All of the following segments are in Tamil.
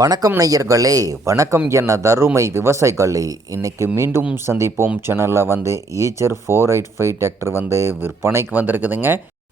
வணக்கம் நேயர்களே வணக்கம் என்ன தருமை விவசாயிகளே. இன்றைக்கி மீண்டும் சந்திப்போம். சேனலில் வந்து Eicher four eight five tractor வந்து விற்பனைக்கு வந்திருக்குதுங்க.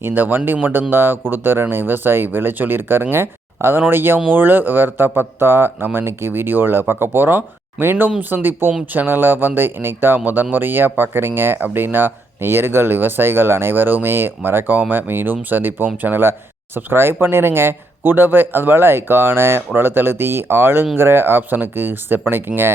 இந்த வண்டி மட்டும்தான் கொடுத்துறன்னு விவசாயி விலை சொல்லியிருக்காருங்க. அதனுடைய முழு விவரத்தை பார்த்தா நம்ம இன்னைக்கு வீடியோவில் பார்க்க போகிறோம் மீண்டும் சந்திப்போம். சேனலை வந்து இன்னைக்கு தான் முதன்முறையாக பார்க்குறீங்க அப்படின்னா நேயர்கள் விவசாயிகள் அனைவருமே மறக்காமல் மீண்டும் சந்திப்போம். சேனலை சப்ஸ்கிரைப் பண்ணிடுங்க கூடவே அது வேலை ஐக்கான ஒரு அழுத்தழுத்தி ஆளுங்கிற ஆப்ஷனுக்கு செட் பண்ணிக்கோங்க.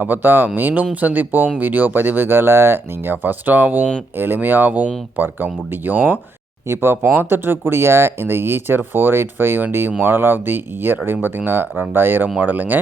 அப்போ தான் மீண்டும் சந்திப்போம் வீடியோ பதிவுகளை. நீங்கள் ஃபஸ்ட்டாகவும் எளிமையாகவும் பார்க்க முடியும். இப்போ பார்த்துட்ருக்கூடிய இந்த ஈச்சர் ஃபோர் எயிட் ஃபைவ் வண்டி மாடல் ஆஃப் தி இயர் அப்படின்னு பார்த்தீங்கன்னா ரெண்டாயிரம் மாடலுங்க.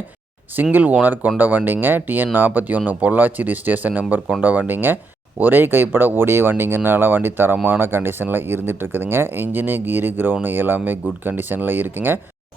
சிங்கிள் ஓனர் கொண்ட வண்டிங்க. டிஎன் நாற்பத்தி ஒன்று பொள்ளாச்சி ரிஜிஸ்ட்ரேஷன் நம்பர் கொண்ட வண்டிங்க. ஒரே கைப்பட ஓடிய வண்டிங்கனால வண்டி தரமான கண்டிஷனில் இருந்துட்டு இருக்குதுங்க இன்ஜினு கீரு கிரவுண்டு எல்லாமே குட் கண்டிஷனில் இருக்குங்க.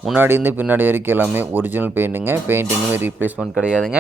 முன்னாடி இருந்து பின்னாடி வரைக்கும் எல்லாமே ஒரிஜினல் பெயிண்ட்டுங்க பெயிண்டிங்குமே ரீப்ளேஸ்மெண்ட் கிடையாதுங்க.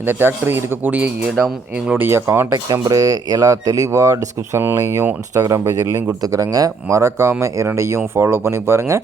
இந்த டிராக்டர் இருக்கக்கூடிய இடம் எங்களுடைய காண்டாக்ட் நம்பரு எல்லா தெளிவாக டிஸ்கிரிப்ஷன்லையும் இன்ஸ்டாகிராம் பேஜ்லையும் கொடுத்துக்கிறேங்க. மறக்காமல் இரண்டையும் ஃபாலோ பண்ணி பாருங்கள்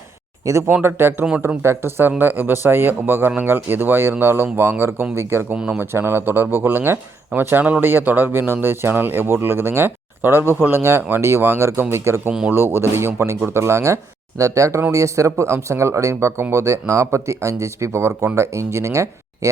இது போன்ற டிராக்டர் மற்றும் டிராக்டர் சார்ந்த விவசாய உபகரணங்கள் எதுவாக இருந்தாலும் வாங்கறக்கும் விற்கிறக்கும் நம்ம சேனலை தொடர்பு கொள்ளுங்கள் நம்ம சேனலுடைய தொடர்பின் வந்து சேனல் எபோட்டில் இருக்குதுங்க. தொடர்பு கொள்ளுங்கள் வண்டியை வாங்கறக்கும் விற்கிறக்கும் முழு உதவியும் பண்ணி கொடுத்துடலாங்க. இந்த டிராக்டருடைய சிறப்பு அம்சங்கள் அப்படின்னு பார்க்கும்போது நாற்பத்தி அஞ்சு ஹெச்பி பவர் கொண்ட இன்ஜினுங்க.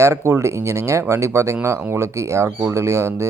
ஏர் கூல்டு இன்ஜினுங்க. வண்டி பார்த்திங்கன்னா உங்களுக்கு ஏர் கூல்டுலேயும் வந்து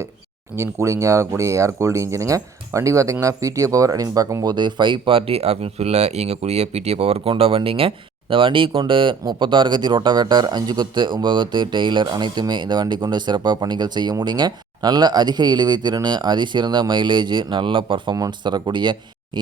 இன்ஜின் கூலிங்காக இருக்கக்கூடிய ஏர் கூல்டு இன்ஜினுங்க. வண்டி பார்த்திங்கன்னா பிடிஏ பவர் அப்படின்னு பார்க்கும்போது ஃபைவ் பார்ட்டி ஆப்ஷன்ஸில் இயங்கக்கூடிய பிடிஏ பவர் கொண்ட வண்டிங்க. இந்த வண்டியை கொண்டு முப்பத்தாறு கத்தி ரொட்டாவேட்டர் அஞ்சு கொத்து ஒம்பது கொத்து டெய்லர் அனைத்துமே இந்த வண்டி கொண்டு சிறப்பாக பணிகள் செய்ய முடியுங்க. நல்ல அதிக இழுவை திறன் அதிசிறந்த மைலேஜ் நல்ல பர்ஃபார்மன்ஸ் தரக்கூடிய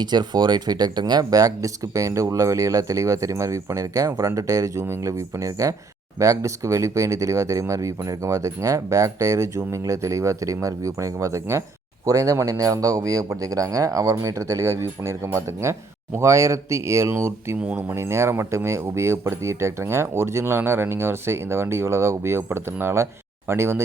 ஈச்சர் ஃபோர் எயிட் ஃபைவ் டேக்டருங்க பேக் டிஸ்க் பெயிண்ட் உள்ள வெளியில் தெளிவாக தெரியுமா வியூ பண்ணியிருக்கேன். ஃப்ரண்ட் டயர் ஜூமிங்கில் வியூ பண்ணியிருக்கேன். பேக் டிஸ்க் வெளி பெயிண்ட் தெளிவாக தெரியுமா வியூ பண்ணியிருக்கேன் பார்த்துக்குங்க. பேக் டயரு ஜூமிங்கில் தெளிவாக தெரியுமா வியூ பண்ணியிருக்கேன் பார்த்துக்குங்க. குறைந்த மணி நேரம் தான் உபயோகப்படுத்திக்கிறாங்க. அவர் மீட்டர் தெளிவாக வியூ பண்ணியிருக்கேன் பார்த்துக்குங்க. மூவாயிரத்தி எழுநூற்றி மூணு மணி நேரம் மட்டுமே உபயோகப்படுத்திய டிராக்டருங்க ஒரிஜினலான ரன்னிங் ஹவர்ஸு இந்த வண்டி இவ்வளோதான் உபயோகப்படுத்துறதுனால வண்டி வந்து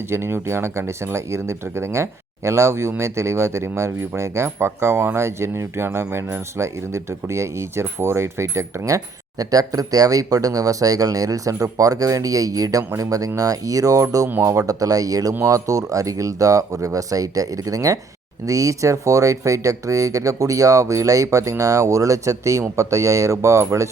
ஜென்யூனிட்டியான கண்டிஷனில் இருந்துகிட்டு இருக்குதுங்க. எல்லா வியூவுமே தெளிவாக தெரியுமா வியூ பண்ணியிருக்கேன். பக்காவான ஜென்யூனிட்டியான மெயின்டெனன்ஸில் இருந்துகிட்டு இருக்கக்கூடிய ஈச்சர் ஃபோர் எயிட் ஃபைவ் டிராக்டருங்க இந்த டிராக்டர் தேவைப்படும் விவசாயிகள் நேரில் சென்று பார்க்க வேண்டிய இடம் அப்படின்னு பார்த்திங்கன்னா ஈரோடு மாவட்டத்தில் எழுமாத்தூர் அருகில் தான் ஒரு விவசாயிட்ட இருக்குதுங்க. இந்த Eicher four eight five tractor கிடைக்கக்கூடிய விலை பார்த்திங்கன்னா ஒரு லட்சத்தி முப்பத்தையாயிரம் ரூபாய் விலை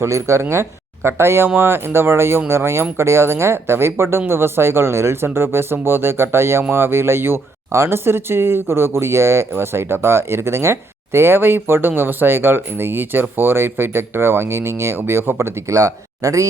சொல்லியிருக்காருங்க. கட்டாயமாக இந்த விலையும் நிர்ணயம் கிடையாதுங்க. தேவைப்படும் விவசாயிகள் நேரில் சென்று பேசும்போது கட்டாயமாக விலையும் அனுசரித்து கொடுக்கக்கூடிய விவசாயிட்டாக தான் இருக்குதுங்க. தேவைப்படும் விவசாயிகள் இந்த ஈச்சர் ஃபோர் எயிட் ஃபைவ் டிராக்டரை வாங்கி நீங்கள் உபயோகப்படுத்திக்கலாம். நன்றி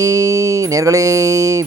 நேர்களே.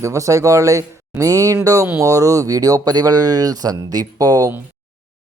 விவசாயிகளை மீண்டும் ஒரு வீடியோ பதிவில் சந்திப்போம்.